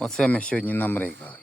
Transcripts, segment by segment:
Оце ми сьогодні намригали.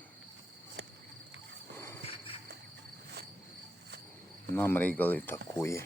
Намригали такое.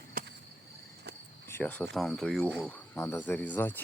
Зараз отам той угол треба зарізати.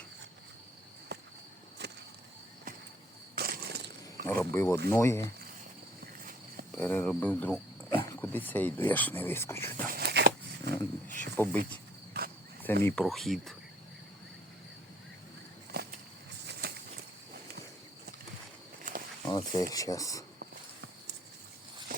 Робив одної, переробив другу. Куди це йду? Я ж не вискочу там. Ще побить. Це мій прохід. Оце зараз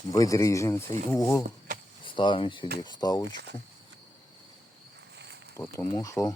видріжемо цей угол, ставимо сюди вставочку, тому що,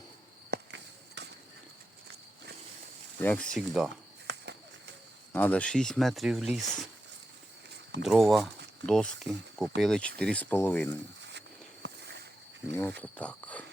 як завжди, треба 6 метрів ліс, дрова, доски, купили 4,5. І от отак.